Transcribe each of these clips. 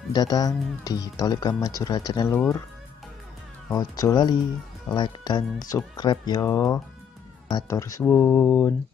Selamat datang di Tolip Kamajura Channel Lur. Ojo lali like dan subscribe yo. Atur suwun.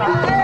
了。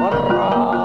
어라.